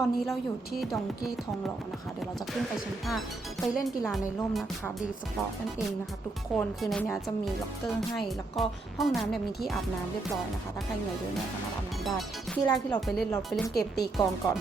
ตอนนี้เราอยู่ที่ดองกี้ทองหล่อนะคะ เดี๋ยวเราจะขึ้นไปชั้น5ไปเล่นกีฬาในร่มนะคะดีสปอร์ตนั่นเองนะคะทุกคนคือในนี้จะมีล็อกเกอร์ให้ แล้วก็ห้องน้ำเนี่ยมีที่อาบน้ำเรียบร้อยนะคะ ถ้าใครเหนื่อยเยอะเนี่ยสามารถอาบน้ำได้ ที่แรกที่เราไปเล่นเราไปเล่นเกมตีกองก่อน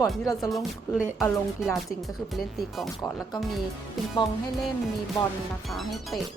ก่อนที่เราจะลงเลเอาลงกีฬาจริงก็คือไปเล่นตีกองก่อน แล้วก็มีปิงปองให้เล่นมีบอลนะคะ ให้เตะ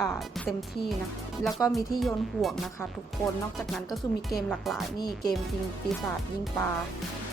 อ่าเต็มที่นะ แล้วก็มีที่โยนห่วงนะคะ ทุกคนนอกจากนั้นก็คือมีเกมหลากหลายนี่เกมยิงปีศาจยิงปลา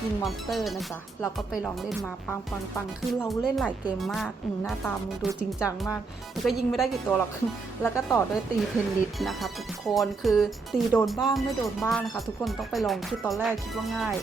ยิงมอนสเตอร์นะจ๊ะ เราก็ไปลองเล่นมาปังปังปังคือเราเล่นหลายเกมมากหน้าตามึงดูจริงจังมากมันก็ยิงไม่ได้กี่ตัวหรอกแล้วก็ต่อด้วยตีเทนนิสนะคะทุกคนคือตีโดนบ้างไม่โดนบ้างนะคะ ทุกคนต้องไปลองคือตอนแรกคิดว่าง่าย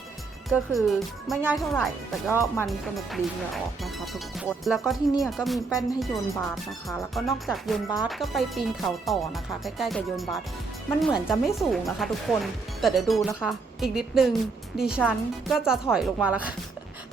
ก็คือไม่ง่ายเท่าไหร่ แต่ก็มันสนุกดีเหงื่อออกนะคะทุกคนแล้วก็ที่นี่ก็มีแป้นให้โยนบาสนะคะ แล้วก็นอกจากโยนบาสก็ไปปีนเขาต่อนะคะใกล้ๆกับโยนบาสมันเหมือนจะไม่สูงนะคะ ทุกคนแต่เดี๋ยวดูนะคะ อีกนิดนึงดิฉันก็จะถอยลงมาแล้วค่ะ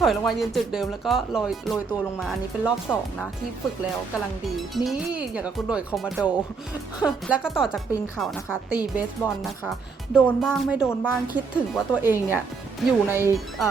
ถอยลงมายืนจุดเดิมแล้วก็โรยโรยตัวลงมาอันนี้เป็นรอบสองนะที่ฝึกแล้วกำลังดี นี่อย่างกับคุณโดยคอมมานโด แล้วก็ต่อจากปีนเขานะคะ ตีเบสบอลนะคะ โดนบ้างไม่โดนบ้างคิดถึงว่าตัวเองเนี่ย อยู่ใน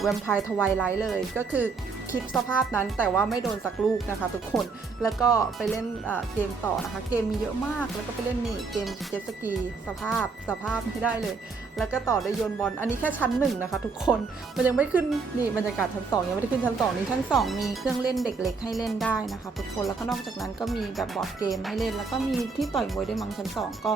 แวมไพร์ทวายไลท์เลย ก็คือคิดสภาพนั้นแต่ว่าไม่โดนสักลูกนะคะทุกคนแล้วก็ไปเล่นเกมต่อนะคะ เกมมีเยอะมากแล้วก็ไปเล่นนี่เกมเจ็ตสกีสภาพสภาพไม่ได้เลย แล้วก็ต่อด้วยโยนบอลอันนี้แค่ชั้นหนึ่งนะคะ ทุกคนมันยังไม่ขึ้นนี่บรรยากาศชั้นสองยังไม่ได้ขึ้นชั้นสองนี่ชั้นสองมีเครื่องเล่นเด็กเล็กให้เล่นได้นะคะทุกคนแล้วก็นอกจากนั้นก็มีแบบบอร์ดเกมให้เล่น แล้วก็มีที่ต่อยมวยด้วยมั้งชั้นสองก็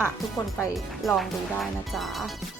อะทุกคนไปลองดูได้นะจ๊ะ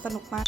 สนุกมาก